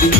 Thank